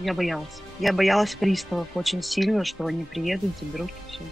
Я боялась. Я боялась приставов очень сильно, что они приедут, заберут и все.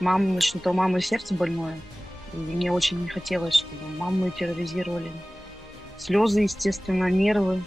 Мама, начнет, у мамы сердце больное. И мне очень не хотелось, чтобы маму терроризировали. Слезы, естественно, нервы.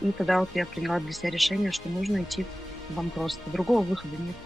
И тогда вот я приняла для себя решение, что нужно идти в банкротство. Другого выхода нет.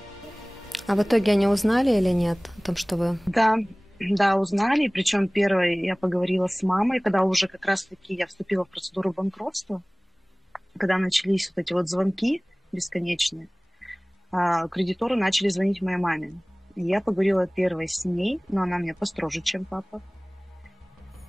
А в итоге они узнали или нет о том, что вы... Да, да, узнали. Причем первое я поговорила с мамой, когда уже как раз-таки я вступила в процедуру банкротства, когда начались вот эти вот звонки бесконечные, а, кредиторы начали звонить моей маме. Я поговорила первой с ней, но она мне построже, чем папа.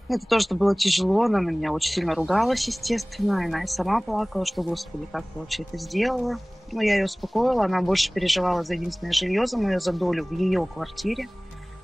Это тоже что было тяжело, она на меня очень сильно ругалась, естественно, и она и сама плакала, что, господи, как ты вообще это сделала. Но я ее успокоила, она больше переживала за единственное жилье, за мою за долю в ее квартире,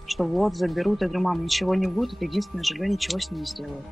что вот, заберут. Я говорю, мам, ничего не будет, это единственное жилье, ничего с ней не сделаю.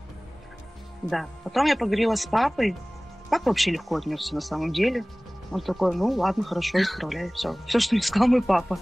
Да. Потом я поговорила с папой. Папа вообще легко отнесся на самом деле. Он такой, ну ладно, хорошо, исправляй. Все, все, что мне сказал мой папа.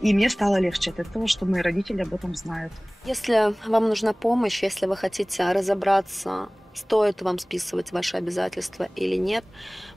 И мне стало легче от этого, что мои родители об этом знают. Если вам нужна помощь, если вы хотите разобраться, стоит вам списывать ваши обязательства или нет,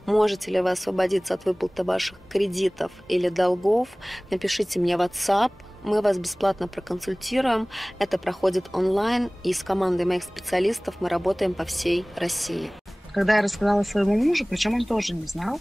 можете ли вы освободиться от выплаты ваших кредитов или долгов, напишите мне WhatsApp, мы вас бесплатно проконсультируем. Это проходит онлайн, и с командой моих специалистов мы работаем по всей России. Когда я рассказала своему мужу, причем он тоже не знал,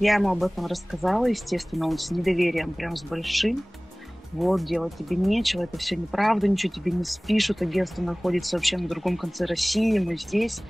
я ему об этом рассказала, естественно, он с недоверием, прям с большим. Вот, делать тебе нечего, это все неправда, ничего тебе не спишут, агентство находится вообще на другом конце России, мы здесь.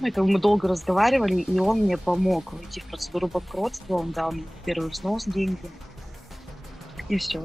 Ну, и как мы долго разговаривали, и он мне помог войти в процедуру банкротства, он дал мне первый взнос деньги. И все,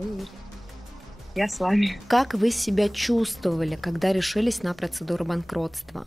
я с вами. Как вы себя чувствовали, когда решились на процедуру банкротства?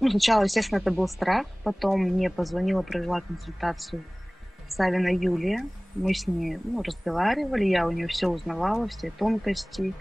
Ну, сначала, естественно, это был страх, потом мне позвонила, провела консультацию Савина Юлия. Мы с ней ну, разговаривали, я у нее все узнавала, все тонкости.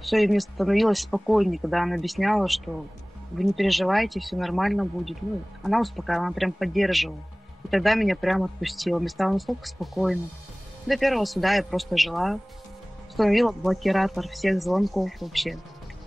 Все, и мне становилось спокойнее, когда она объясняла, что вы не переживайте, все нормально будет. Ну, она успокаивала, она прям поддерживала. И тогда меня прям отпустила. Мне стало настолько спокойно. До первого суда я просто жила, установила блокиратор всех звонков вообще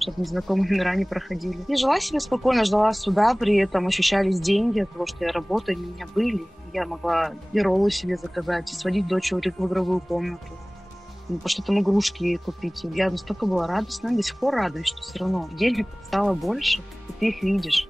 чтобы незнакомые номера не проходили. И жила себе спокойно, ждала суда, при этом ощущались деньги от того, что я работаю, они у меня были. Я могла и роллы себе заказать, и сводить дочь в игровую комнату, по что там игрушки купить. Я настолько была радостна, до сих пор радуюсь, что все равно денег стало больше, и ты их видишь.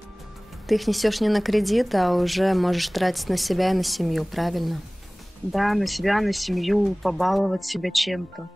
Ты их несешь не на кредит, а уже можешь тратить на себя и на семью, правильно? Да, на себя, на семью, побаловать себя чем-то.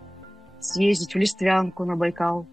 Съездить в Листвянку на Байкал,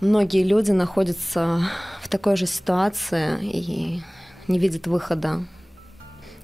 Многие люди находятся в такой же ситуации и не видят выхода.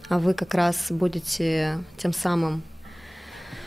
А вы как раз будете тем самым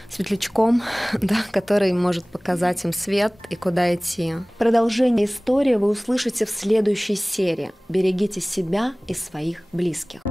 светлячком, да, который может показать им свет и куда идти. Продолжение истории вы услышите в следующей серии. Берегите себя и своих близких.